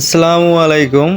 আসসালামু আলাইকুম।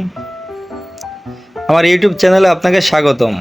আমার ইউটিউব চ্যানেলে আপনাকে স্বাগতম।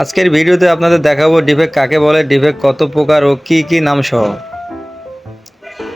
আজকের ভিডিওতে আপনাদের দেখাবো ডিফেক্ট কাকে বলে, ডিফেক্ট কত প্রকার ও কি কি নাম সহ।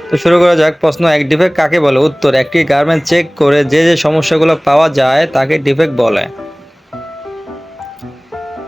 তো শুরু করা যাক, প্রশ্ন এক, ডিফেক্ট কাকে বলে? উত্তর, একটি গার্মেন্ট চেক করে যে যে সমস্যাগুলো পাওয়া যায় তাকে ডিফেক্ট বলে।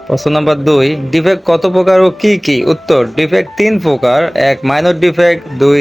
প্রশ্ন নাম্বার দুই, ডিফেক্ট কত প্রকার ও কি কি? উত্তর, ডিফেক্ট তিন প্রকার, এক মাইনর ডিফেক্ট, দুই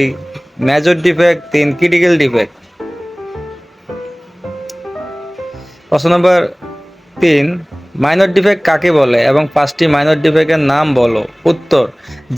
মেজর ডিফেক্ট তিন ক্রিটিক্যাল ডিফেক্ট প্রশ্ন নম্বর তিন মাইনর ডিফেক্ট কাকে বলে এবং পাঁচটি মাইনর ডিফেক্টের নাম বলো। উত্তর,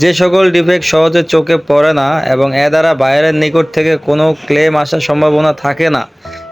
যে সকল ডিফেক্ট সহজে চোখে পড়ে না এবং এ দ্বারা বাইরের নিকট থেকে কোনো ক্লেম আসার সম্ভাবনা থাকে না,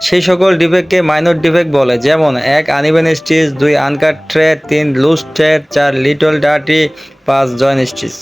সেই সকল ডিফেক্টকে মাইনর ডিফেক্ট বলে। যেমন, এক আনিবেন স্টিচ দুই আনকাট থ্রেড তিন লুজ থ্রেড চার লিটল ডার্টি পাঁচ জয়েন স্টিচ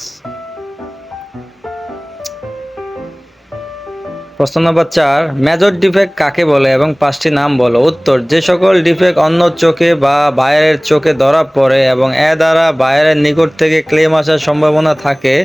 প্রশ্ন নম্বর চার মেজর ডিফেক্ট কাকে বলে এবং পাঁচটি নাম বলো। উত্তর, যে সকল ডিফেক্ট অন্য চোখে বা বাইরের চোখে ধরা পড়ে এবং এ দ্বারা বাইরের নিকট থেকে ক্লেম আসার সম্ভাবনা থাকে,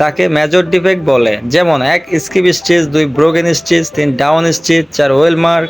তাকে মেজর ডিফেক্ট বলে। যেমন, এক স্কিপ স্টিচ, দুই ব্রোকেন স্টিচ, তিন ডাউন স্টিচ, চার ওয়েল মার্ক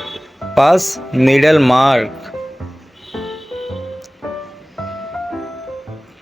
পাঁচ নিডল মার্ক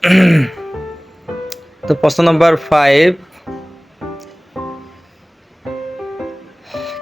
তো প্রশ্ন নম্বর ফাইভ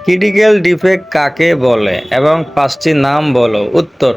ক্রিটিক্যাল ডিফেক্ট কাকে বলে এবং পাঁচটি নাম বলো। উত্তর,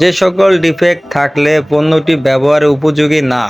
যে সকল ডিফেক্ট থাকলে পণ্যটি ব্যবহারে উপযোগী না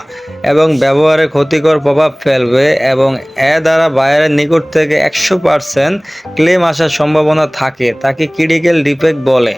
এবং ব্যবহারে ক্ষতিকর প্রভাব ফেলবে এবং এ দ্বারা বাইরের নিকট থেকে একশো পার্সেন্ট ক্লেম আসার সম্ভাবনা থাকে, তাকে ক্রিটিক্যাল ডিফেক্ট বলে।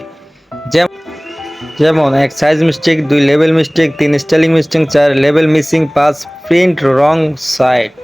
যেমন, এক সাইজ মিস্টেক দুই লেভেল মিস্টেক তিন স্টাইলিং মিস্টেক চার লেভেল মিসিং পাঁচ প্রিন্ট রং সাইট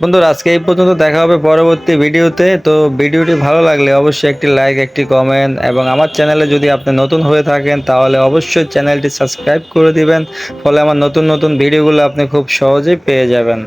বন্ধুরা, আজকে এই পর্যন্ত দেখা হবে পরবর্তী ভিডিওতে। তো ভিডিওটি ভালো লাগলে অবশ্যই একটি লাইক একটি কমেন্ট এবং আমার চ্যানেলে যদি আপনি নতুন হয়ে থাকেন, তাহলে অবশ্যই চ্যানেলটি সাবস্ক্রাইব করে দিবেন। ফলে আমার নতুন নতুন ভিডিওগুলো আপনি খুব সহজেই পেয়ে যাবেন।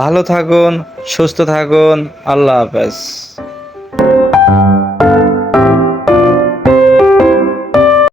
ভালো থাকুন, সুস্থ থাকুন, আল্লাহ হাফেজ।